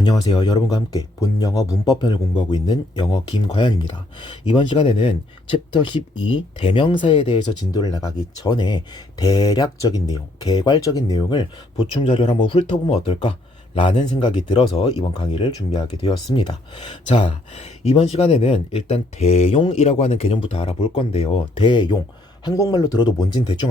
안녕하세요. 여러분과 함께 본 영어 문법편을 공부하고 있는 영어 김과연입니다. 이번 시간에는 챕터 12 대명사에 대해서 진도를 나가기 전에 대략적인 내용, 개괄적인 내용을 보충 자료를 한번 훑어보면 어떨까? 라는 생각이 들어서 이번 강의를 준비하게 되었습니다. 자, 이번 시간에는 일단 대용이라고 하는 개념부터 알아볼 건데요. 대용. 한국말로 들어도 뭔진 대충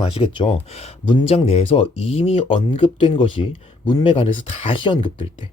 아시겠죠? 문장 내에서 이미 언급된 것이 문맥 안에서 다시 언급될 때,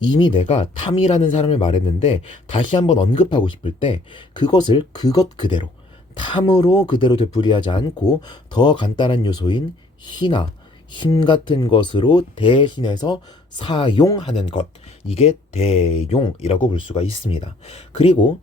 이미 내가 탐이라는 사람을 말했는데 다시 한번 언급하고 싶을 때 그것을 그것 그대로 탐으로 그대로 되풀이하지 않고 더 간단한 요소인 희나 힘 같은 것으로 대신해서 사용하는 것 이게 대용이라고 볼 수가 있습니다. 그리고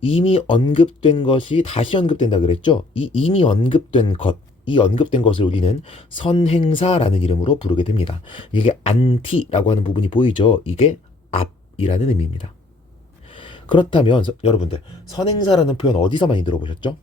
이미 언급된 것이 다시 언급된다 그랬죠? 이 이미 언급된 것, 이 언급된 것을 우리는 선행사라는 이름으로 부르게 됩니다. 이게 안티라고 하는 부분이 보이죠? 이게 앞이라는 의미입니다. 그렇다면 서- 여러분들 선행사라는 표현 어디서 많이 들어보셨죠?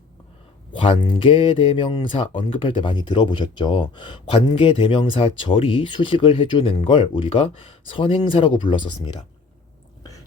관계대명사 언급할 때 많이 들어보셨죠? 관계대명사 절이 수식을 해주는 걸 우리가 선행사라고 불렀었습니다.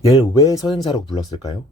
얘를 왜 선행사라고 불렀을까요?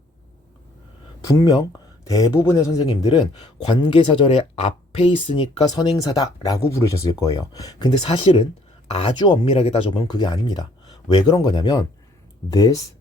분명 대부분의 선생님들은 관계사절의 앞에 있으니까 선행사다라고 부르셨을 거예요. 근데 사실은 아주 엄밀하게 따져보면 그게 아닙니다. 왜 그런 거냐면 This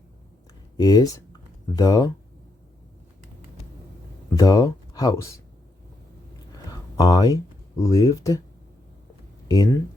is the the house. I lived in.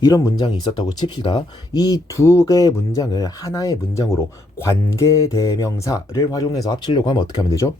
이런 문장이 있었다고 칩시다. 이 두 개의 문장을 하나의 문장으로 관계 대명사를 활용해서 합치려고 하면 어떻게 하면 되죠?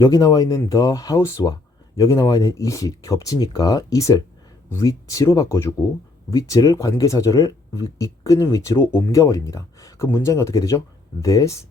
여기 나와 있는 the house와 여기 나와 있는 it이 겹치니까 it을 위치로 바꿔주고 위치를 관계사절을 위- 이끄는 위치로 옮겨버립니다. 그 문장이 어떻게 되죠? This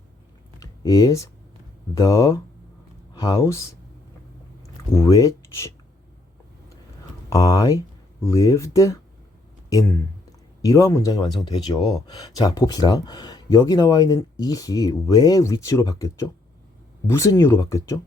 is the house which I lived in. 이러한 문장이 완성되죠. 자, 봅시다. 여기 나와 있는 it이 왜 위치로 바뀌었죠? 무슨 이유로 바뀌었죠?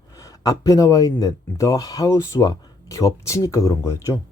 앞에 나와 있는 the house와 겹치니까 그런 거였죠.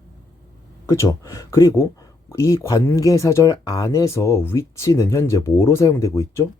그쵸? 그리고 이 관계사절 안에서 위치는 현재 뭐로 사용되고 있죠?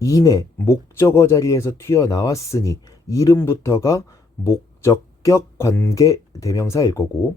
인의 목적어 자리에서 튀어나왔으니 이름부터가 목적격 관계 대명사일 거고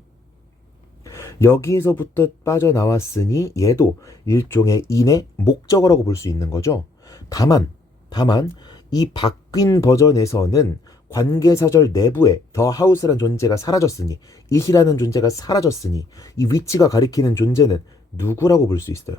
여기에서부터 빠져나왔으니 얘도 일종의 인의 목적어라고 볼 수 있는 거죠. 다만 다만 이 바뀐 버전에서는 관계사절 내부에 더 하우스란 존재가 사라졌으니 it이라는 존재가 사라졌으니 이 위치가 가리키는 존재는 누구라고 볼 수 있어요?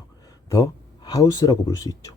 더 하우스라고 볼 수 있죠.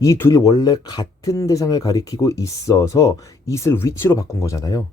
이 둘이 원래 같은 대상을 가리키고 있어서 it을 위치로 바꾼 거잖아요.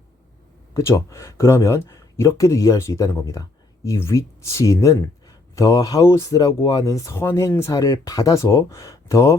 그쵸? 그러면 이렇게도 이해할 수 있다는 겁니다. 이 위치는 the house라고 하는 선행사를 받아서 the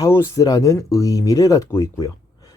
house라는 의미를 갖고 있고요.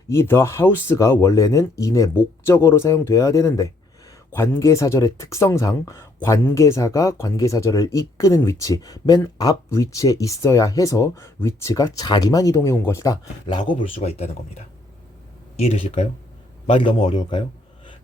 이 the house가 원래는 인의 목적어로 사용돼야 되는데 관계사절의 특성상 관계사가 관계사절을 이끄는 위치, 맨 앞 위치에 있어야 해서 위치가 자리만 이동해 온 것이다 라고 볼 수가 있다는 겁니다. 이해되실까요? 말이 너무 어려울까요?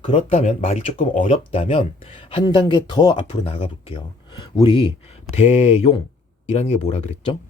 그렇다면 말이 조금 어렵다면 한 단계 더 앞으로 나가 볼게요. 우리 대용이라는 게 뭐라 그랬죠?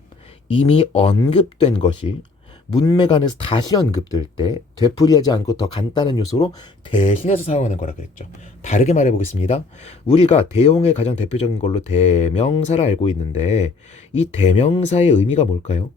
이미 언급된 것이 문맥 안에서 다시 언급될 때 되풀이하지 않고 더 간단한 요소로 대신해서 사용하는 거라 그랬죠. 다르게 말해 보겠습니다. 우리가 대용의 가장 대표적인 걸로 대명사를 알고 있는데 이 대명사의 의미가 뭘까요?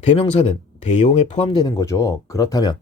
대명사는 대용에 포함되는 거죠. 그렇다면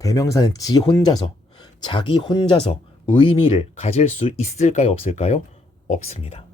대명사는 지 혼자서 자기 혼자서 의미를 가질 수 있을까요? 없을까요? 없습니다.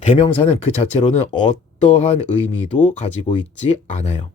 대명사는 그 자체로는 어떠한 의미도 가지고 있지 않아요.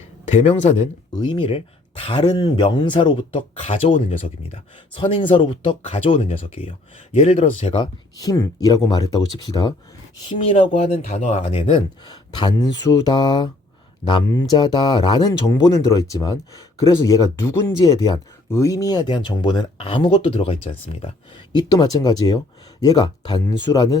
대명사는 의미를 다른 명사로부터 가져오는 녀석입니다. 선행사로부터 가져오는 녀석이에요. 예를 들어서 제가 힘이라고 말했다고 칩시다. 힘이라고 하는 단어 안에는 단수다, 남자다 라는 정보는 들어있지만 그래서 얘가 누군지에 대한 의미에 대한 정보는 아무것도 들어가 있지 않습니다. 이도 마찬가지예요. 얘가 단수라는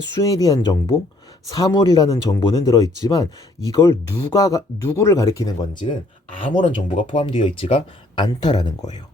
수에 대한 정보, 사물이라는 정보는 들어있지만 이걸 누가 가- 누구를 가리키는 건지는 아무런 정보가 포함되어 있지가 않다라는 거예요.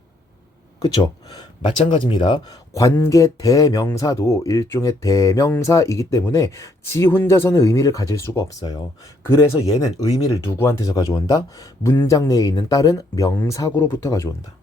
그쵸? 마찬가지입니다. 관계 대명사도 일종의 대명사이기 때문에 지 혼자서는 의미를 가질 수가 없어요. 그래서 얘는 의미를 누구한테서 가져온다? 문장 내에 있는 다른 명사구로부터 가져온다.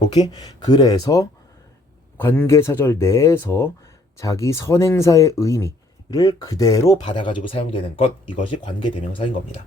오케이? 그래서 관계사절 내에서 자기 선행사의 의미를 그대로 받아가지고 사용되는 것 이것이 관계 대명사인 겁니다.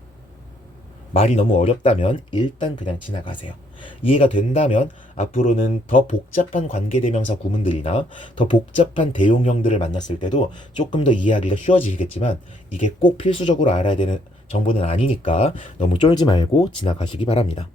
말이 너무 어렵다면 일단 그냥 지나가세요. 이해가 된다면 앞으로는 더 복잡한 관계대명사 구문들이나 더 복잡한 대용형들을 만났을 때도 조금 더 이해하기가 쉬워지겠지만 이게 꼭 필수적으로 알아야 되는 정보는 아니니까 너무 쫄지 말고 지나가시기 바랍니다.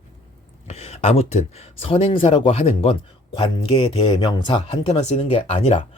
아무튼 선행사라고 하는 건 관계 대명사 한테만 쓰는 게 아니라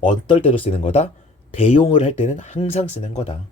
어떨 때도 쓰는 거다? 대용을 할 때는 항상 쓰는 거다.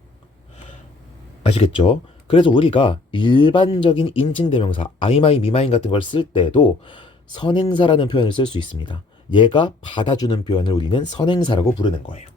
아시겠죠? 그래서 우리가 일반적인 인칭 대명사 아이마이 미마인 같은 걸 쓸 때도 선행사라는 표현을 쓸 수 있습니다. 얘가 받아주는 표현을 우리는 선행사라고 부르는 거예요.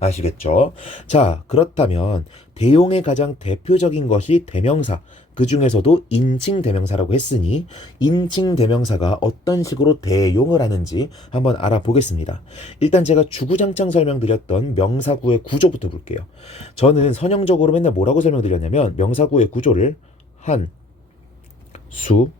아시겠죠? 자, 그렇다면 대용의 가장 대표적인 것이 대명사. 그 중에서도 인칭 대명사라고 했으니 인칭 대명사가 어떤 식으로 대용을 하는지 한번 알아보겠습니다. 일단 제가 주구장창 설명드렸던 명사구의 구조부터 볼게요. 저는 선형적으로 맨날 뭐라고 설명드렸냐면 명사구의 구조를 한, 수,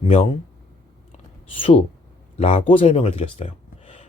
명, 수라고 설명을 드렸어요.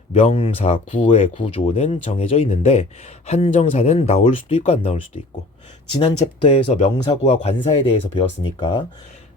명사 구의 구조는 정해져 있는데 한정사는 나올 수도 있고 안 나올 수도 있고 지난 챕터에서 명사구와 관사에 대해서 배웠으니까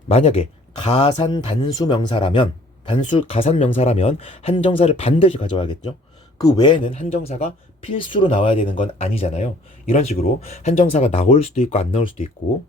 만약에 가산 단수 명사라면 단수 가산 명사라면 한정사를 반드시 가져와야겠죠. 그 외에는 한정사가 필수로 나와야 되는 건 아니잖아요. 이런 식으로 한정사가 나올 수도 있고 안 나올 수도 있고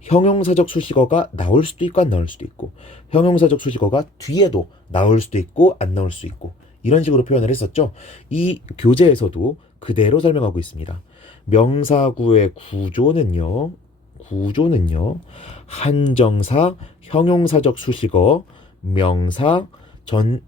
형용사적 수식어가 나올 수도 있고 안 나올 수도 있고 형용사적 수식어가 뒤에도 나올 수도 있고 안 나올 수 있고 이런 식으로 표현을 했었죠. 이 교재에서도 그대로 설명하고 있습니다. 명사구의 구조는요. 구조는요. 한정사, 형용사적 수식어, 명사, 전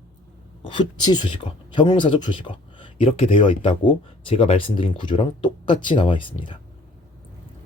후치 수식어, 형용사적 수식어 이렇게 되어 있다고 제가 말씀드린 구조랑 똑같이 나와 있습니다.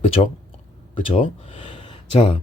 그쵸? 그쵸? 자,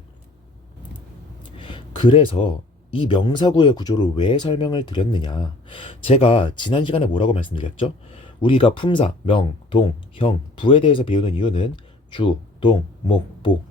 그래서 이 명사구의 구조를 왜 설명을 드렸느냐. 제가 지난 시간에 뭐라고 말씀드렸죠? 우리가 품사, 명, 동, 형, 부에 대해서 배우는 이유는 주, 동, 목, 보.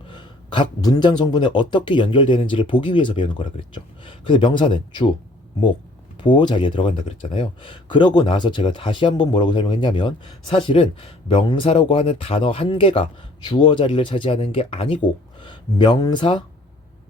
각 문장 성분에 어떻게 연결되는지를 보기 위해서 배우는 거라 그랬죠. 그래서 명사는 주, 목, 보 자리에 들어간다 그랬잖아요. 그러고 나서 제가 다시 한번 뭐라고 설명했냐면 사실은 명사라고 하는 단어 한 개가 주어 자리를 차지하는 게 아니고 명사,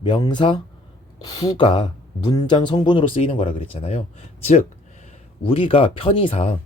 명사, 구가 문장 성분으로 쓰이는 거라 그랬잖아요. 즉 우리가 편의상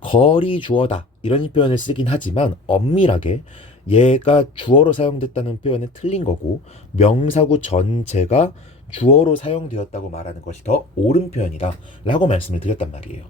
거리 주어다 이런 표현을 쓰긴 하지만 엄밀하게 얘가 주어로 사용됐다는 표현은 틀린 거고 명사구 전체가 주어로 사용되었다고 말하는 것이 더 옳은 표현이다 라고 말씀을 드렸단 말이에요.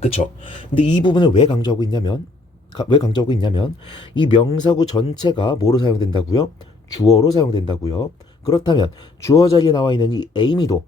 그쵸? 근데 이 부분을 왜 강조하고 있냐면 가- 왜 강조하고 있냐면 이 명사구 전체가 뭐로 사용된다고요? 주어로 사용된다고요. 그렇다면 주어 자리에 나와 있는 이 에이미도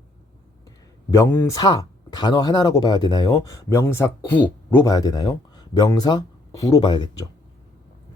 명사 단어 하나라고 봐야 되나요? 명사 구로 봐야 되나요? 명사 구로 봐야겠죠.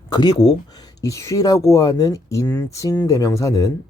그리고 이 쉬라고 하는 인칭 대명사는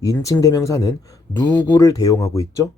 인칭 대명사는 누구를 대용하고 있죠?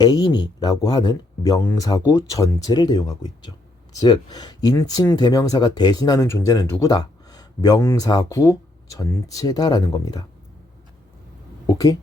에이미라고 하는 명사구 전체를 대용하고 있죠. 즉 인칭 대명사가 대신하는 존재는 누구다? 명사구 전체다라는 겁니다. 오케이?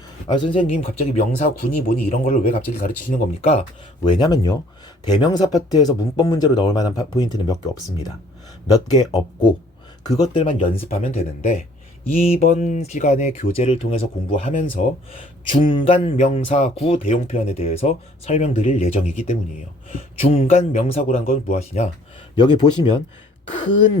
아 선생님 갑자기 명사 군이 뭐니 이런 거를 왜 갑자기 가르치시는 겁니까? 왜냐면요 대명사 파트에서 문법 문제로 넣을 만한 파- 포인트는 몇 개 없습니다. 몇 개 없고 그것들만 연습하면 되는데 이번 시간에 교재를 통해서 공부하면서 중간 명사구 대용 표현에 대해서 설명드릴 예정이기 때문이에요. 중간 명사구란 건 무엇이냐? 여기 보시면 큰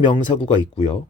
명사구가 있고요.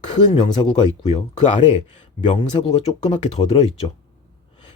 큰 명사구가 있고요. 그 아래 명사구가 조그맣게 더 들어있죠.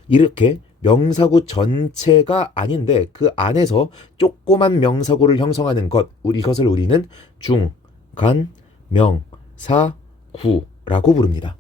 이렇게 명사구 전체가 아닌데 그 안에서 조그만 명사구를 형성하는 것, 이것을 우리는 중, 간, 명, 사, 구라고 부릅니다.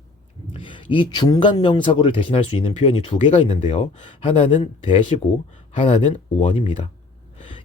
이 중간 명사구를 대신할 수 있는 표현이 두 개가 있는데요. 하나는 대시고 하나는 원입니다.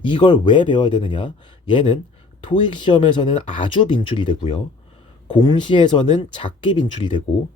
이걸 왜 배워야 되느냐? 얘는 토익 시험에서는 아주 빈출이 되고요. 공시에서는 작게 빈출이 되고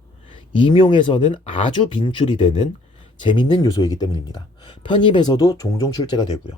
임용에서는 아주 빈출이 되는 재밌는 요소이기 때문입니다. 편입에서도 종종 출제가 되고요.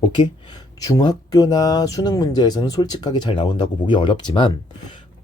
오케이? 중학교나 수능 문제에서는 솔직하게 잘 나온다고 보기 어렵지만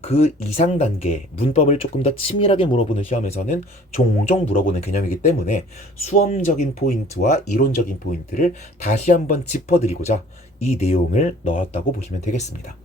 그 이상 단계 문법을 조금 더 치밀하게 물어보는 시험에서는 종종 물어보는 개념이기 때문에 수험적인 포인트와 이론적인 포인트를 다시 한번 짚어드리고자 이 내용을 넣었다고 보시면 되겠습니다.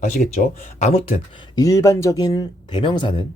아시겠죠? 아무튼 일반적인 대명사는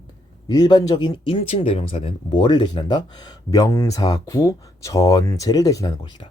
일반적인 인칭 대명사는 뭐를 대신한다? 명사구 전체를 대신하는 것이다.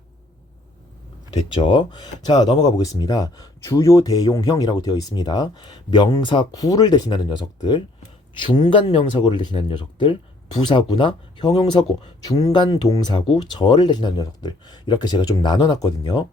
됐죠? 자, 넘어가 보겠습니다. 주요 대용형이라고 되어 있습니다. 명사구를 대신하는 녀석들, 중간 명사구를 대신하는 녀석들, 부사구나 형용사구, 중간 동사구, 저를 대신하는 녀석들. 이렇게 제가 좀 나눠 놨거든요.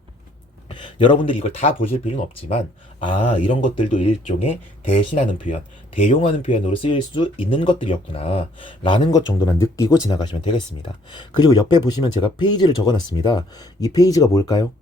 여러분들이 이걸 다 보실 필요는 없지만, 아, 이런 것들도 일종의 대신하는 표현, 대용하는 표현으로 쓰일 수 있는 것들이었구나. 라는 것 정도만 느끼고 지나가시면 되겠습니다. 그리고 옆에 보시면 제가 페이지를 적어놨습니다. 이 페이지가 뭘까요?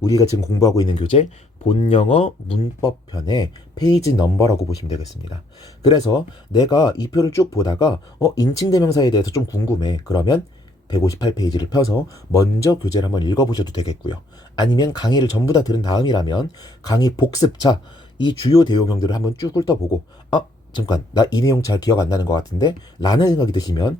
우리가 지금 공부하고 있는 교재 본영어 문법편의 페이지 넘버라고 보시면 되겠습니다. 그래서 내가 이 표를 쭉 보다가 어 인칭 대명사에 대해서 좀 궁금해. 그러면 158페이지를 펴서 먼저 교재를 한번 읽어보셔도 되겠고요. 아니면 강의를 전부 다 들은 다음이라면 강의 복습차 이 주요 대용형들을 한번 쭉 훑어보고 아 잠깐 나 이 내용 잘 기억 안 나는 것 같은데 라는 생각이 드시면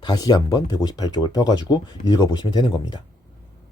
다시 한번 158쪽을 펴가지고 읽어보시면 되는 겁니다.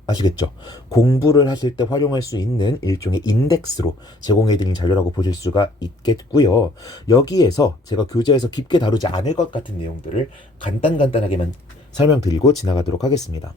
아시겠죠? 공부를 하실 때 활용할 수 있는 일종의 인덱스로 제공해드린 자료라고 보실 수가 있겠고요. 여기에서 제가 교재에서 깊게 다루지 않을 것 같은 내용들을 간단간단하게만 설명드리고 지나가도록 하겠습니다.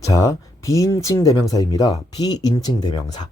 자, 비인칭 대명사입니다. 비인칭 대명사.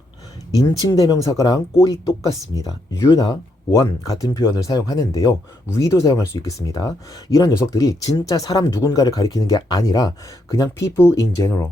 인칭 대명사랑 꼴이 똑같습니다. 유나 원 같은 표현을 사용하는데요. 위도 사용할 수 있겠습니다. 이런 녀석들이 진짜 사람 누군가를 가리키는 게 아니라 그냥 people in general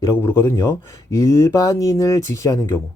이라고 부르거든요. 일반인을 지시하는 경우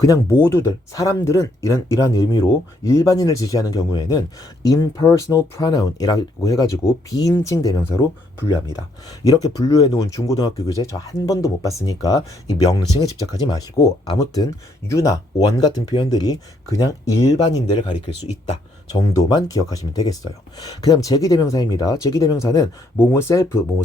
그냥 모두들 사람들은 이런 이런 의미로 일반인을 지시하는 경우에는 impersonal pronoun이라고 해가지고 비인칭 대명사로 분류합니다. 이렇게 분류해 놓은 중고등학교 교재 저 한 번도 못 봤으니까 이 명칭에 집착하지 마시고 아무튼 유나 원 같은 표현들이 그냥 일반인들을 가리킬 수 있다. 정도만 기억하시면 되겠어요. 그다음 제기 대명사입니다. 제기 대명사는 뭐뭐 셀프, 뭐뭐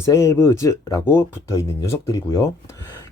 셀브즈라고 붙어 있는 녀석들이고요.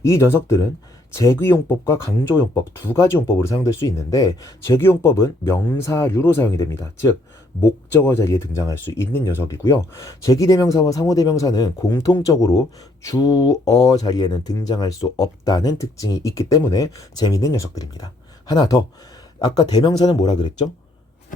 이 녀석들은 제기용법과 강조용법 두 가지 용법으로 사용될 수 있는데 제기용법은 명사류로 사용이 됩니다. 즉 목적어 자리에 등장할 수 있는 녀석이고요. 제기대명사와 상호대명사는 공통적으로 주어 자리에는 등장할 수 없다는 특징이 있기 때문에 재미있는 녀석들입니다. 하나 더 아까 대명사는 뭐라 그랬죠?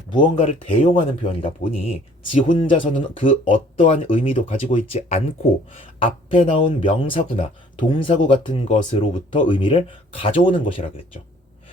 무언가를 대용하는 표현이다 보니 지 혼자서는 그 어떠한 의미도 가지고 있지 않고 앞에 나온 명사구나 동사구 같은 것으로부터 의미를 가져오는 것이라 그랬죠.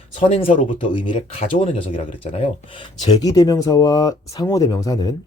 선행사로부터 의미를 가져오는 녀석이라 그랬잖아요. 제기대명사와 상호대명사는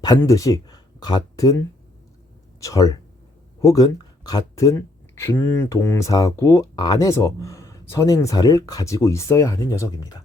반드시 같은 절 혹은 같은 준동사구 안에서 선행사를 가지고 있어야 하는 녀석입니다.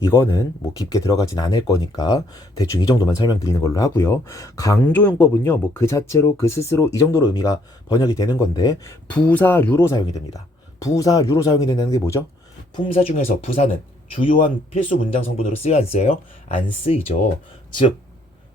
이거는 뭐 깊게 들어가진 않을 거니까 대충 이 정도만 설명드리는 걸로 하고요. 강조용법은요, 뭐 그 자체로 그 스스로 이 정도로 의미가 번역이 되는 건데 부사류로 사용이 됩니다. 부사류로 사용이 된다는 게 뭐죠? 품사 중에서 부사는 주요한 필수 문장 성분으로 쓰여 안 쓰여요? 안 쓰이죠. 즉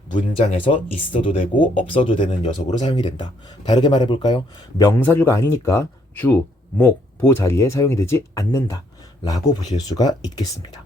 문장에서 있어도 되고 없어도 되는 녀석으로 사용이 된다. 다르게 말해 볼까요? 명사류가 아니니까 주, 목, 보 자리에 사용이 되지 않는다. 라고 보실 수가 있겠습니다.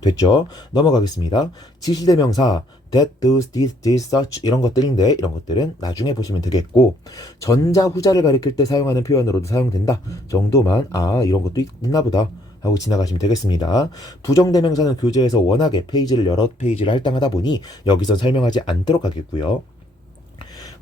됐죠? 넘어가겠습니다. 지시대명사 that, does, this, this, such 이런 것들인데 이런 것들은 나중에 보시면 되겠고 전자 후자를 가리킬 때 사용하는 표현으로도 사용된다 정도만 아 이런 것도 있나 보다 하고 지나가시면 되겠습니다. 부정대명사는 교재에서 워낙에 페이지를 여러 페이지를 할당하다 보니 여기서 설명하지 않도록 하겠고요.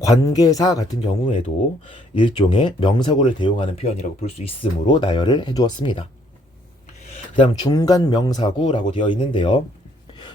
관계사 같은 경우에도 일종의 명사구를 대용하는 표현이라고 볼 수 있으므로 나열을 해두었습니다. 그 다음 중간 명사구라고 되어 있는데요.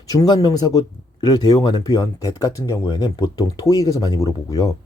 중간 명사구를 대용하는 표현 that 같은 경우에는 보통 토익에서 많이 물어보고요.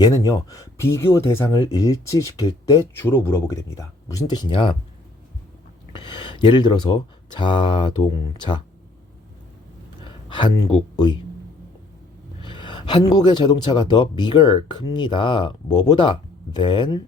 얘는요 비교 대상을 일치시킬 때 주로 물어보게 됩니다. 무슨 뜻이냐? 예를 들어서 자동차, 한국의 한국의 자동차가 더 bigger 큽니다. 뭐보다 than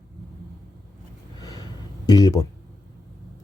일본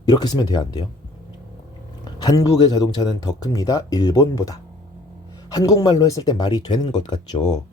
이렇게 쓰면 돼야 안 돼요? 한국의 자동차는 더 큽니다. 일본보다. 한국말로 했을 때 말이 되는 것 같죠.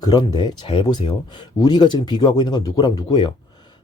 그런데 잘 보세요. 우리가 지금 비교하고 있는 건 누구랑 누구예요?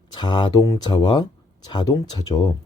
자동차와 자동차죠.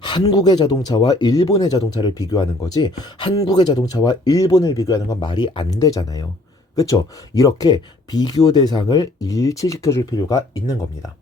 한국의 자동차와 일본의 자동차를 비교하는 거지 한국의 자동차와 일본을 비교하는 건 말이 안 되잖아요. 그렇죠? 이렇게 비교 대상을 일치시켜 줄 필요가 있는 겁니다.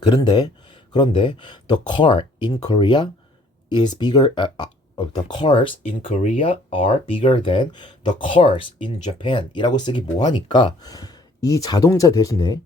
그런데 그런데 the car in Korea is bigger uh, uh, the cars in Korea are bigger than the cars in Japan 이라고 쓰기 뭐하니까 이 자동차 대신에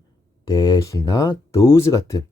대시나 those 같은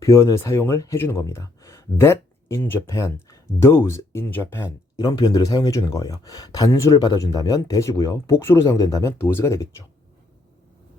표현을 사용을 해주는 겁니다. That in Japan, those in Japan 이런 표현들을 사용해 주는 거예요. 단수를 받아준다면 대시고요. 복수로 사용된다면 those가 되겠죠.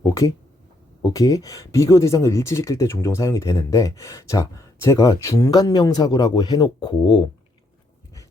오케이? 오케이? 비교 대상을 일치시킬 때 종종 사용이 되는데 자, 제가 중간 명사구라고 해 놓고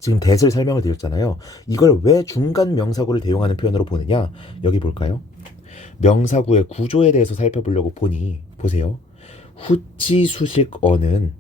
지금 대를 설명을 드렸잖아요. 이걸 왜 중간 명사구를 대용하는 표현으로 보느냐? 여기 볼까요? 명사구의 구조에 대해서 살펴보려고 보니 보세요. 후치 수식 어는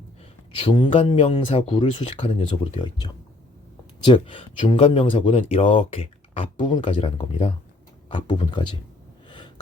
중간 명사구를 수식하는 녀석으로 되어 있죠. 즉 중간 명사구는 이렇게 앞부분까지라는 겁니다. 앞부분까지.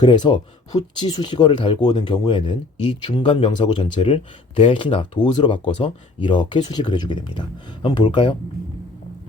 그래서 후치 수식어를 달고 오는 경우에는 이 중간 명사구 전체를 대시나 도스로 바꿔서 이렇게 수식을 해주게 됩니다. 한번 볼까요?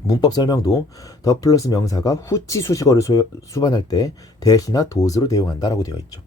문법 설명도 더 플러스 명사가 후치 수식어를 소- 수반할 때 대시나 도스로 대용한다라고 되어 있죠.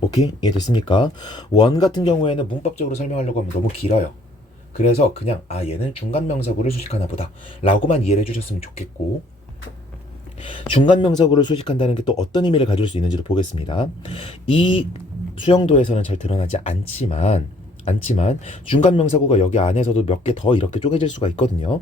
오케이? 이해됐습니까? 원 같은 경우에는 문법적으로 설명하려고 하면 너무 길어요. 그래서 그냥 아 얘는 중간 명사구를 수식하나 보다 라고만 이해를 해주셨으면 좋겠고 중간 명사구를 수식한다는 게 또 어떤 의미를 가질 수 있는지를 보겠습니다. 이 수영도에서는 잘 드러나지 않지만 않지만 중간 명사구가 여기 안에서도 몇 개 더 이렇게 쪼개질 수가 있거든요.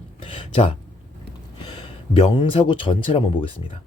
자, 명사구 전체를 한번 보겠습니다.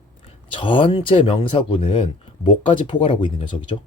전체 명사구는 뭐까지 포괄하고 있는 녀석이죠?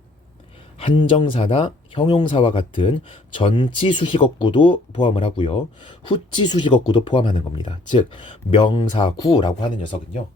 한정사나 형용사와 같은 전치 수식어구도 포함을 하고요. 후치 수식어구도 포함하는 겁니다. 즉 명사구라고 하는 녀석은요.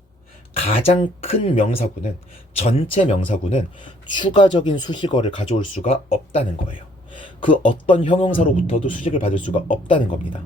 가장 큰 명사구는 전체 명사구는 추가적인 수식어를 가져올 수가 없다는 거예요. 그 어떤 형용사로부터도 수식을 받을 수가 없다는 겁니다.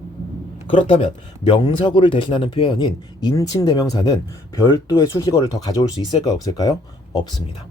그렇다면 명사구를 대신하는 표현인 인칭 대명사는 별도의 수식어를 더 가져올 수 있을까요? 없을까요? 없습니다.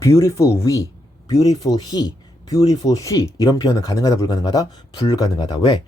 beautiful we, beautiful he, beautiful she 이런 표현은 가능하다 불가능하다? 불가능하다. 왜?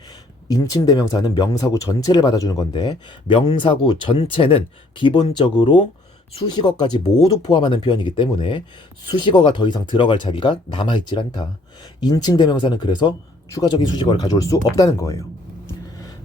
인칭 대명사는 명사구 전체를 받아주는 건데 명사구 전체는 기본적으로 수식어까지 모두 포함하는 표현이기 때문에 수식어가 더 이상 들어갈 자리가 남아있질 않다. 인칭 대명사는 그래서 추가적인 수식어를 가져올 수 없다는 거예요.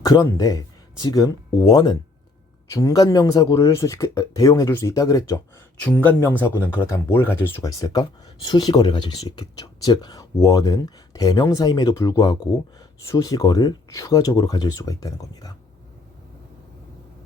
그런데 지금 원은 중간 명사구를 수식 대용해 줄 수 있다 그랬죠. 중간 명사구는 그렇다면 뭘 가질 수가 있을까? 수식어를 가질 수 있겠죠. 즉 원은 대명사임에도 불구하고 수식어를 추가적으로 가질 수가 있다는 겁니다.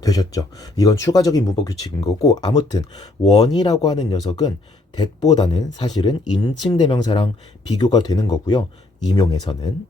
되셨죠? 이건 추가적인 문법 규칙인 거고 아무튼 원이라고 하는 녀석은 that보다는 사실은 인칭 대명사랑 비교가 되는 거고요. 임용에서는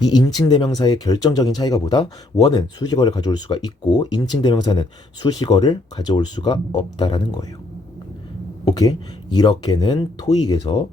이 인칭 대명사의 결정적인 차이가 보다 원은 수식어를 가져올 수가 있고 인칭 대명사는 수식어를 가져올 수가 없다라는 거예요. 오케이? 이렇게는 토익에서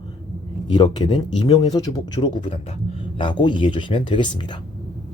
이렇게는 임용에서 주로, 주로 구분한다. 라고 이해해 주시면 되겠습니다.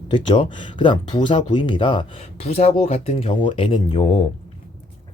됐죠? 그 다음 부사구입니다. 부사구 같은 경우에는요.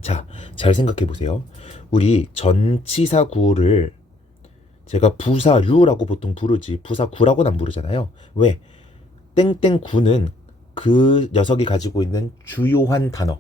자, 잘 생각해 보세요. 우리 전치사구를 제가 부사류라고 보통 부르지 부사구라고는 안 부르잖아요. 왜? 땡땡구는 그 녀석이 가지고 있는 주요한 단어,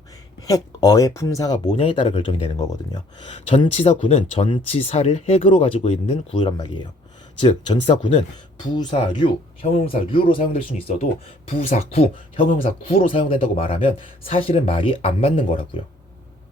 핵어의 품사가 뭐냐에 따라 결정이 되는 거거든요. 전치사 구는 전치사를 핵으로 가지고 있는 구란 말이에요. 즉 전치사 구는 부사류, 형용사류로 사용될 수는 있어도 부사구, 형용사구로 사용된다고 말하면 사실은 말이 안 맞는 거라고요.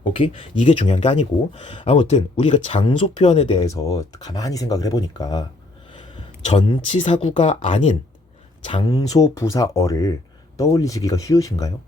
오케이? 이게 중요한 게 아니고 아무튼 우리가 장소 표현에 대해서 가만히 생각을 해보니까 전치사구가 아닌 장소 부사어를 떠올리시기가 쉬우신가요?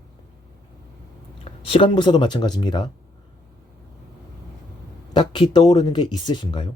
시간 부사도 마찬가지입니다. 딱히 떠오르는 게 있으신가요?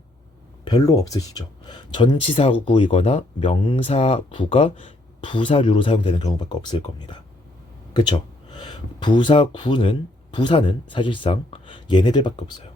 별로 없으시죠. 전치사구이거나 명사구가 부사류로 사용되는 경우밖에 없을 겁니다. 그쵸? 부사구는 부사는 사실상 얘네들밖에 없어요.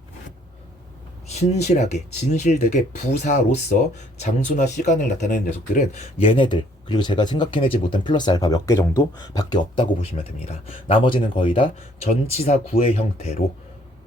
신실하게 진실되게 부사로서 장소나 시간을 나타내는 녀석들은 얘네들 그리고 제가 생각해내지 못한 플러스 알파 몇 개 정도 밖에 없다고 보시면 됩니다. 나머지는 거의 다 전치사 구의 형태로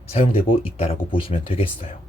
사용되고 있다라고 보시면 되겠어요.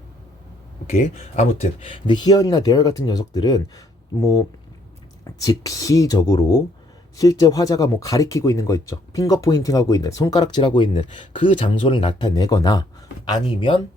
오케이 아무튼 근데 here이나 there 같은 녀석들은 뭐 즉시적으로 실제 화자가 뭐 가리키고 있는 거 있죠. 핑거 포인팅 하고 있는 손가락질 하고 있는 그 장소를 나타내거나 아니면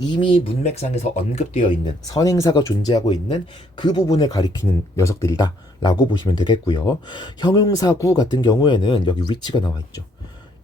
이미 문맥상에서 언급되어 있는 선행사가 존재하고 있는 그 부분을 가리키는 녀석들이다 라고 보시면 되겠고요. 형용사구 같은 경우에는 여기 위치가 나와 있죠.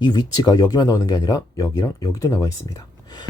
이 위치가 여기만 나오는 게 아니라 여기랑 여기도 나와 있습니다.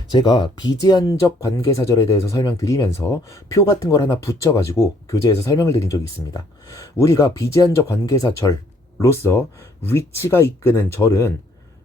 제가 비제한적 관계사절에 대해서 설명드리면서 표 같은 걸 하나 붙여가지고 교재에서 설명을 드린 적이 있습니다. 우리가 비제한적 관계사절로서 위치가 이끄는 절은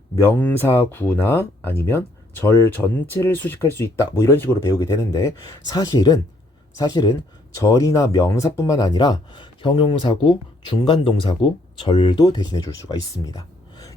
명사구나 아니면 절 전체를 수식할 수 있다. 뭐 이런 식으로 배우게 되는데 사실은 사실은 절이나 명사뿐만 아니라 형용사구, 중간동사구, 절도 대신해 줄 수가 있습니다.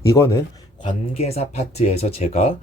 이거는 관계사 파트에서 제가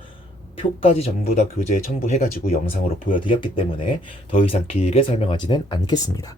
표까지 전부 다 교재에 첨부해가지고 영상으로 보여드렸기 때문에 더 이상 길게 설명하지는 않겠습니다.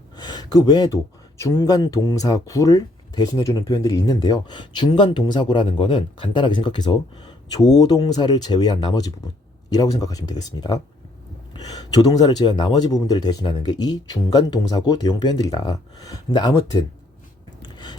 그 외에도 중간 동사구를 대신해주는 표현들이 있는데요. 중간 동사구라는 거는 간단하게 생각해서 조동사를 제외한 나머지 부분이라고 생각하시면 되겠습니다. 조동사를 제외한 나머지 부분들을 대신하는 게 이 중간 동사구 대용 표현들이다. 근데 아무튼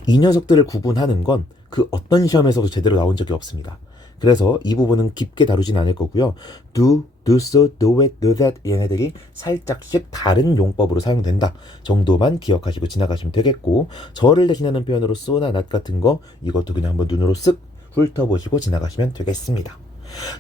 이 녀석들을 구분하는 건 그 어떤 시험에서도 제대로 나온 적이 없습니다. 그래서 이 부분은 깊게 다루진 않을 거고요. do, do so, do it, do that 얘네들이 살짝씩 다른 용법으로 사용된다 정도만 기억하시고 지나가시면 되겠고 저를 대신하는 표현으로 so나 not 같은 거 이것도 그냥 한번 눈으로 쓱 훑어보시고 지나가시면 되겠습니다.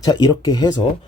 자 이렇게 해서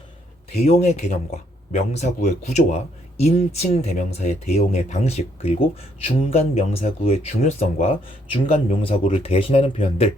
대용의 개념과 명사구의 구조와 인칭 대명사의 대용의 방식 그리고 중간 명사구의 중요성과 중간 명사구를 대신하는 표현들을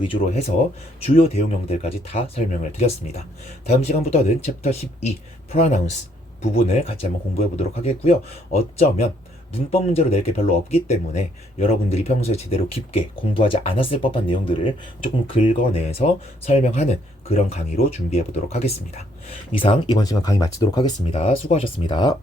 위주로 해서 주요 대용형들까지 다 설명을 드렸습니다. 다음 시간부터는 챕터 12 pronouns 부분을 같이 한번 공부해 보도록 하겠고요. 어쩌면 문법 문제로 낼 게 별로 없기 때문에 여러분들이 평소에 제대로 깊게 공부하지 않았을 법한 내용들을 조금 긁어내서 설명하는 그런 강의로 준비해 보도록 하겠습니다. 이상 이번 시간 강의 마치도록 하겠습니다. 수고하셨습니다.